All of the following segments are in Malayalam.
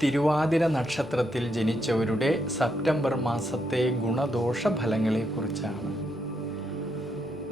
തിരുവാതിര നക്ഷത്രത്തിൽ ജനിച്ചവരുടെ സെപ്റ്റംബർ മാസത്തെ ഗുണദോഷ ഫലങ്ങളെക്കുറിച്ചാണ്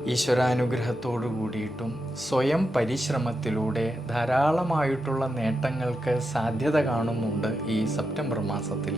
ഈശ്വരാനുഗ്രഹത്തോടു കൂടിയിട്ടും സ്വയം പരിശ്രമത്തിലൂടെ ധാരാളമായിട്ടുള്ള നേട്ടങ്ങൾക്ക് സാധ്യത കാണുന്നുണ്ട് ഈ സെപ്റ്റംബർ മാസത്തിൽ.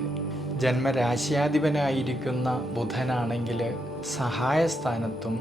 ജന്മരാശ്യാധിപനായിരിക്കുന്ന ബുധനാണെങ്കിൽ സഹായസ്ഥാനത്തും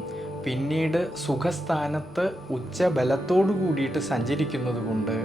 പിന്നീട് സുഖസ്ഥാനത്ത് ഉച്ചബലത്തോടു കൂടിയിട്ട് സഞ്ചരിക്കുന്നത് കൊണ്ട്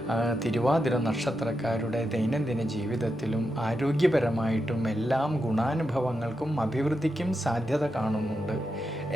ആ, തിരുവാതിര നക്ഷത്രക്കാരുടെ ദൈനംദിന ജീവിതത്തിലും ആരോഗ്യപരമായിട്ടും എല്ലാം ഗുണാനുഭവങ്ങൾക്കും അഭിവൃദ്ധിക്കും സാധ്യത കാണുന്നുണ്ട്.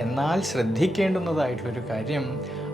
എന്നാൽ ശ്രദ്ധിക്കേണ്ടുന്നതായിട്ടൊരു കാര്യം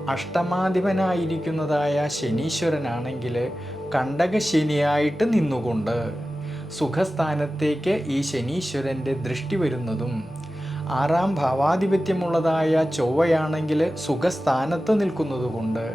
അഷ്ടമാധിപനായിരിക്കുന്നതായ ശനീശ്വരനാണെങ്കിൽ കണ്ടകശനിയായിട്ട് നിന്നുകൊണ്ട് സുഖസ്ഥാനത്തേക്ക് ഈ ശനീശ്വരന്റെ ദൃഷ്ടി വരുന്നതും ആറാം ഭാവാധിപത്യമുള്ളതായ ചൊവ്വയാണെങ്കിൽ സുഖസ്ഥാനത്ത് നിൽക്കുന്നത് കൊണ്ട്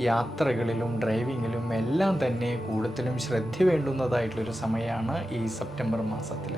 യാത്രകളിലും ഡ്രൈവിങ്ങിലും എല്ലാം തന്നെ കൂടുതലും ശ്രദ്ധ വേണ്ടുന്നതായിട്ടുള്ളൊരു സമയമാണ് ഈ സെപ്റ്റംബർ മാസത്തിൽ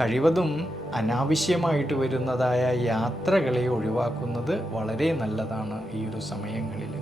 കഴിവതും അനാവശ്യമായിട്ട് വരുന്നതായ യാത്രകളെ ഒഴിവാക്കുന്നത് വളരെ നല്ലതാണ് ഈ ഒരു സമയങ്ങളിൽ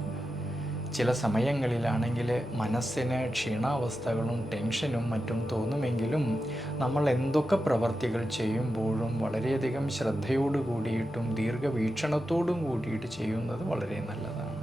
ചില സമയങ്ങളിലാണെങ്കിൽ മനസ്സിന് ക്ഷീണാവസ്ഥകളും ടെൻഷനും മറ്റും തോന്നുമെങ്കിലും നമ്മൾ എന്തൊക്കെ പ്രവർത്തികൾ ചെയ്യുമ്പോഴും വളരെയധികം ശ്രദ്ധയോട് കൂടിയിട്ടും ദീർഘവീക്ഷണത്തോടും കൂടിയിട്ട് ചെയ്യുന്നത് വളരെ നല്ലതാണ്.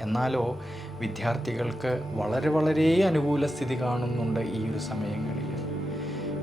എന്നാലോ വിദ്യാർത്ഥികൾക്ക് വളരെ വളരെ അനുകൂല സ്ഥിതി കാണുന്നുണ്ട് ഈ ഒരു സമയങ്ങളിൽ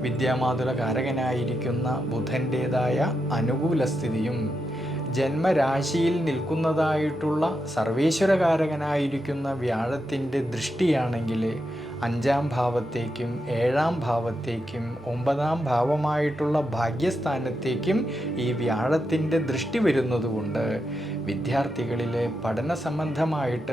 വിദ്യാമാതുല കാരകനായിരിക്കുന്ന ബുധന്റേതായ അനുകൂല സ്ഥിതിയും ജന്മരാശിയിൽ നിൽക്കുന്നതായിട്ടുള്ള സർവേശ്വരകാരകനായിരിക്കുന്ന വ്യാഴത്തിന്റെ ദൃഷ്ടിയാണെങ്കിൽ അഞ്ചാം ഭാവത്തേക്കും ഏഴാം ഭാവത്തേക്കും ഒമ്പതാം ഭാവമായിട്ടുള്ള ഭാഗ്യസ്ഥാനത്തേക്കും ഈ വ്യാഴത്തിന്റെ ദൃഷ്ടി വരുന്നതുകൊണ്ട് വിദ്യാർത്ഥികളിൽ പഠന സംബന്ധമായിട്ട്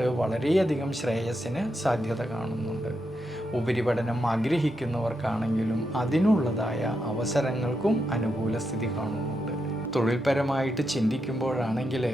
വളരെയധികം ശ്രേയസ്സിന് സാധ്യത കാണുന്നുണ്ട്. ഉപരിപഠനം ആഗ്രഹിക്കുന്നവർക്കാണെങ്കിലും അതിനുള്ളതായ അവസരങ്ങൾക്കും അനുകൂല സ്ഥിതി കാണുന്നുണ്ട്. തൊഴിൽപരമായിട്ട് ചിന്തിക്കുമ്പോഴാണെങ്കിൽ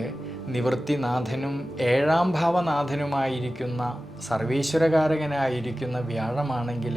നിവൃത്തിനാഥനും ഏഴാം ഭാവനാഥനുമായിരിക്കുന്ന സർവേശ്വരകാരകനായിരിക്കുന്ന വ്യാഴമാണെങ്കിൽ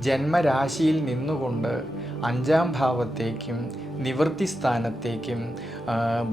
ജന്മരാശിയിൽ നിന്നുകൊണ്ട് അഞ്ചാം ഭാവത്തേക്കും നിവൃത്തി സ്ഥാനത്തേക്കും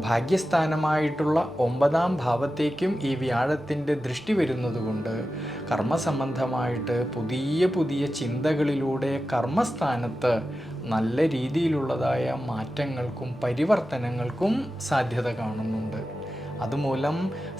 ഭാഗ്യസ്ഥാനമായിട്ടുള്ള ഒമ്പതാം ഭാവത്തേക്കും ഈ വ്യാഴത്തിന്റെ ദൃഷ്ടി വരുന്നതുകൊണ്ട് കർമ്മസംബന്ധമായിട്ട് പുതിയ പുതിയ ചിന്തകളിലൂടെ കർമ്മസ്ഥാനത്ത് നല്ല രീതിയിലുള്ളതായ മാറ്റങ്ങൾക്കും പരിവർത്തനങ്ങൾക്കും സാധ്യത കാണുന്നുണ്ട്. അതുമൂലം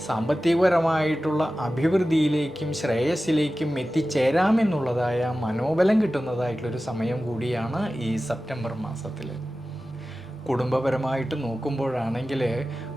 സാമ്പത്തികപരമായിട്ടുള്ള അഭിവൃദ്ധിയിലേക്കും ശ്രേയസ്സിലേക്കും എത്തിച്ചേരാമെന്നുള്ളതായ മനോബലം കിട്ടുന്നതായിട്ടുള്ളൊരു സമയം കൂടിയാണ് ഈ സെപ്റ്റംബർ മാസത്തിൽ കുടുംബപരമായിട്ട് നോക്കുമ്പോഴാണെങ്കിൽ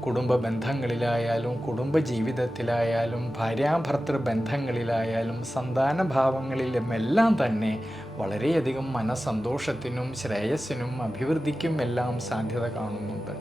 കുടുംബ ബന്ധങ്ങളിലായാലും കുടുംബ ജീവിതത്തിലായാലും ഭാര്യാഭർത്തൃ ബന്ധങ്ങളിലായാലും സന്താന ഭാവങ്ങളിലുമെല്ലാം തന്നെ വളരെയധികം മനസന്തോഷത്തിനും ശ്രേയസ്സിനും അഭിവൃദ്ധിക്കും എല്ലാം സാധ്യത കാണുന്നുണ്ട്.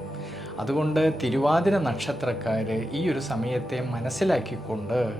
അതുകൊണ്ട് തിരുവാതിര നക്ഷത്രക്കാർ ഈ ഒരു സമയത്തെ മനസ്സിലാക്കിക്കൊണ്ട്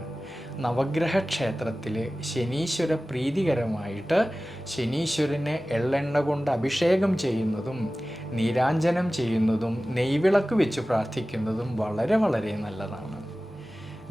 നവഗ്രഹ ക്ഷേത്രത്തിൽ ശനീശ്വര പ്രീതികരമായിട്ട് ശനീശ്വരന് എള്ളെണ്ണ കൊണ്ട് അഭിഷേകം ചെയ്യുന്നതും നീരാഞ്ജനം ചെയ്യുന്നതും നെയ്വിളക്ക് വെച്ച് പ്രാർത്ഥിക്കുന്നതും വളരെ വളരെ നല്ലതാണ്.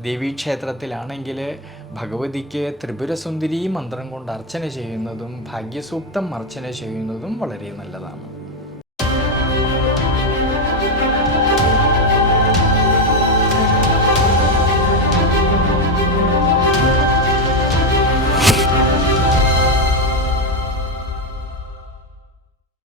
ദേവീക്ഷേത്രത്തിലാണെങ്കിൽ ഭഗവതിക്ക് ത്രിപുരസുന്ദരി മന്ത്രം കൊണ്ട് അർച്ചന ചെയ്യുന്നതും ഭാഗ്യസൂക്തം അർച്ചന ചെയ്യുന്നതും വളരെ നല്ലതാണ്.